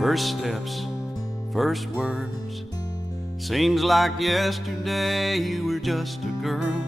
First steps, first words. Seems like yesterday you were just a girl.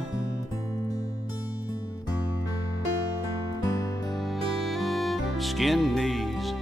Skin knees,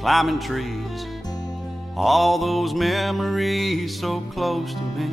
climbing trees, all those memories so close to me.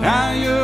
Now you're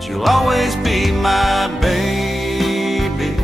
But you'll always be my baby.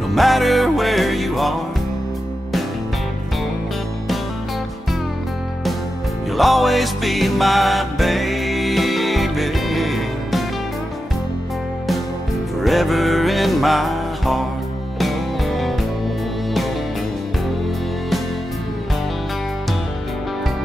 No matter where you are. You'll always be my baby. Forever in my heart.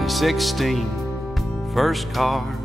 16, first car.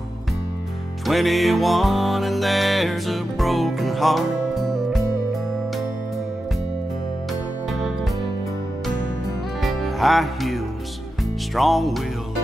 21, and there's a broken heart. High heels, strong will.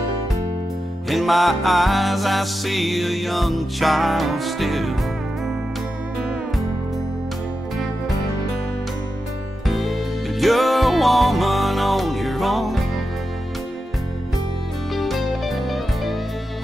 In my eyes, I see a young child still.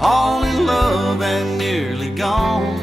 All in love and nearly gone.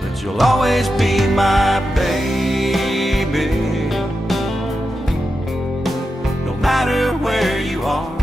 But you'll always be my baby. No matter where you are.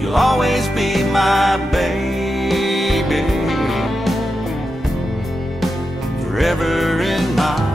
You'll always be my baby. Forever in my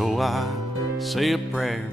So I say a prayer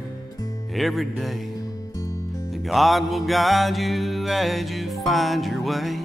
every day that God will guide you as you find your way.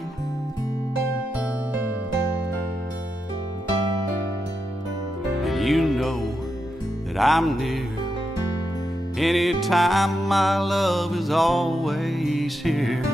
And you know that I'm near. Anytime my love is always here.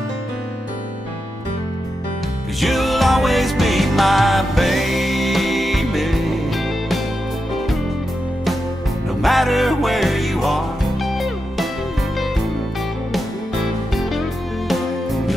Cause you'll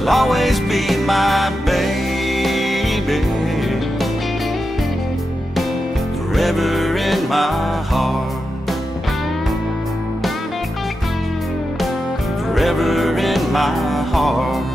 You'll always be my baby, forever in my heart, forever in my heart,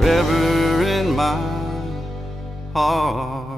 forever in my heart.